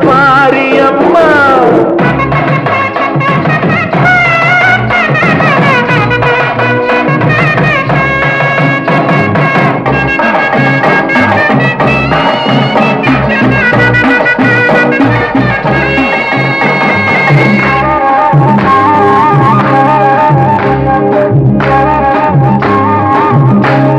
pare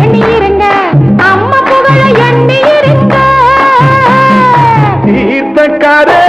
எண்ணி இருங்க அம்மா புகழ எண்ணி இருங்க தீர்த்தக்காரே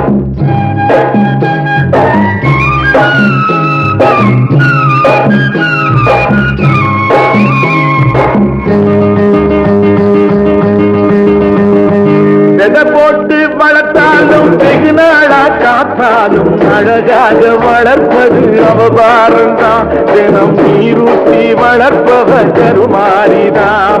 வளர்த்தாலும் வெகு நாளா காத்தாலும் அழகாக வளர்ப்பது அவபாரம்தான் தினம் நீரூட்டி வளர்ப்பவர் கருமாரிதான்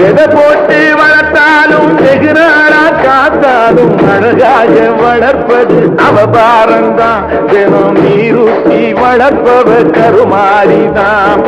விதை போட்டு வளர்த்தாலும் வெகு நாளா காத்தாலும் அழகாக வளர்ப்பது அவபாரம்தான் தினம் நீரூட்டி வளர்ப்பவர் கருமாரிதான்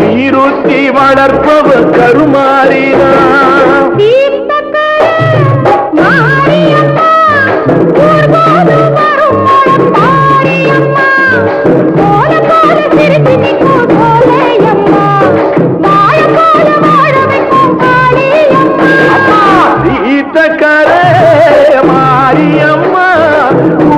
நீரூட்டி வளர்ப்பவர் கருமாரிதான்